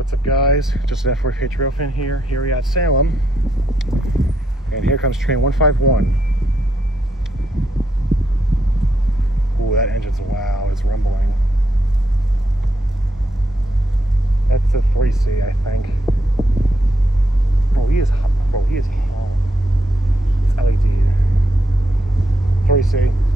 What's up guys? Just an F4K trail fan here, here we at Salem. And here comes train 151. Ooh, that engine's wow, it's rumbling. That's a 3C, I think. Bro, he is hot. Bro, he is hot. It's LED. 3C.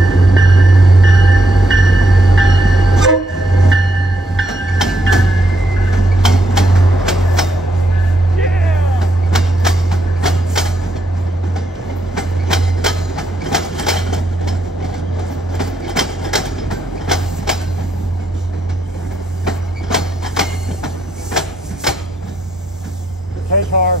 K car.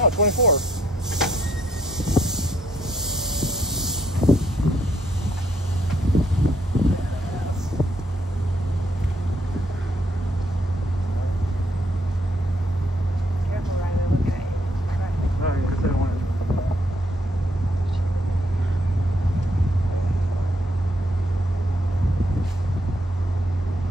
Oh, 24.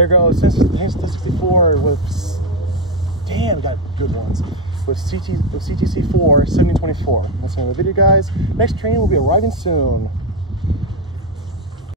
There goes since the 64 with damn got good ones with CT with CTC4 7024. That's the end the video, guys. Next train will be arriving soon.